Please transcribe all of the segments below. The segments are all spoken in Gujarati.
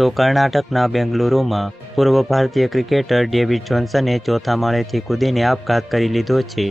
તો કર્ણાટકના બેંગલુરુમાં પૂર્વ ભારતીય ક્રિકેટર ડેવિડ જોન્સને ચોથા માળેથી કૂદીને આપઘાત કરી લીધો છે.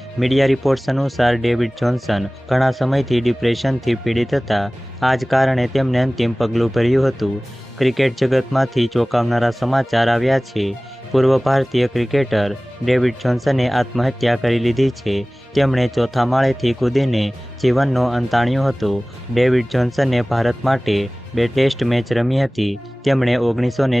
મીડિયા રિપોર્ટ્સ અનુસાર ડેવિડ જોન્સન ઘણા સમયથી ડિપ્રેશનથી પીડિત હતા. આ જ કારણે તેમણે અંતિમ પગલું ભર્યું હતું. ક્રિકેટ જગતમાંથી ચોંકાવનારા સમાચાર આવ્યા છે. પૂર્વ ભારતીય ક્રિકેટર ડેવિડ જોન્સને આત્મહત્યા કરી લીધી છે. તેમણે ચોથા માળેથી કૂદીને જીવનનો અંત હતું. ડેવિડ જોન્સને ભારત માટે બે ટેસ્ટ મેચ રમી હતી. તેમણે ઓગણીસો ને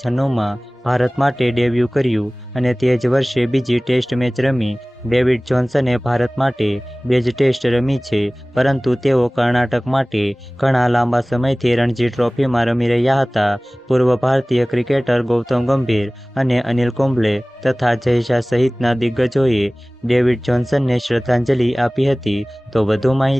છન્નુંમાં ભારત માટે ડેબ્યુ કર્યું અને તે જ વર્ષે બીજી ટેસ્ટ મેચ રમી. ડેવિડ જોન્સને ભારત માટે બે જ ટેસ્ટ રમી છે, પરંતુ તેઓ કર્ણાટક માટે ઘણા લાંબા સમયથી રણજી ટ્રોફીમાં રમી રહ્યા હતા. પૂર્વ ભારતીય ક્રિકેટર ગૌતમ ગંભીર અને અનિલ કુંબલે તથા જયશા સહિતના દિગ્ગજોએ ડેવિડ જોન્સનને શ્રદ્ધાંજલિ આપી હતી. તો વધુ